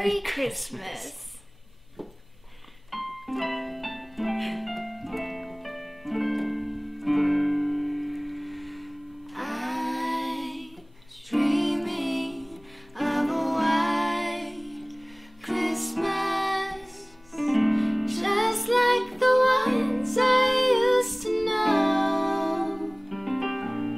Merry Christmas.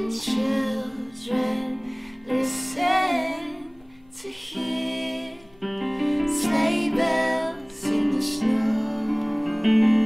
And children listen to hear sleigh bells in the snow.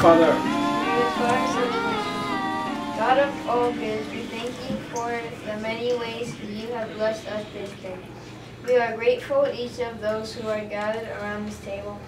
Father, God of all goods, we thank you for the many ways you have blessed us this day. We are grateful to each of those who are gathered around this table.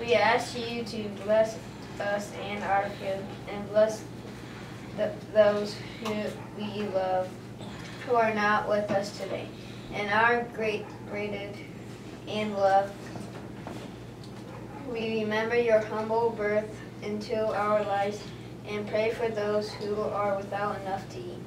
We ask you to bless us and our food, and bless the, those who we love who are not with us today. And our great gratitude and love, we remember your humble birth into our lives and pray for those who are without enough to eat.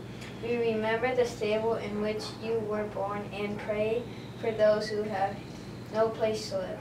We remember the stable in which you were born and pray for those who have no place to live.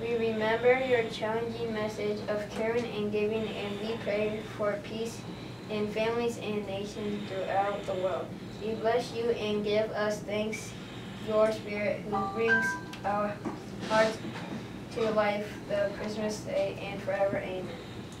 We remember your challenging message of caring and giving, and we pray for peace in families and nations throughout the world. We bless you and give us thanks, your Spirit, who brings our hearts to life the Christmas day and forever.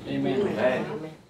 Amen. Amen. Amen.